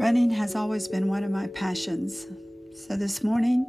Running has always been one of my passions, so this morning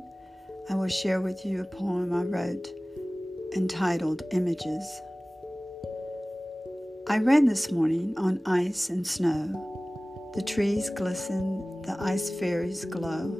I will share with you a poem I wrote entitled Images. I ran this morning on ice and snow. The trees glisten, the ice fairies glow.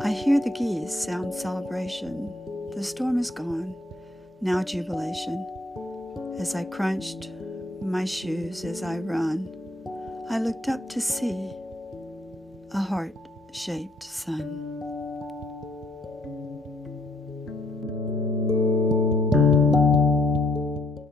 I hear the geese sound celebration. The storm is gone, now jubilation. As I crunched my shoes as I run, I looked up to see a heart shaped sun.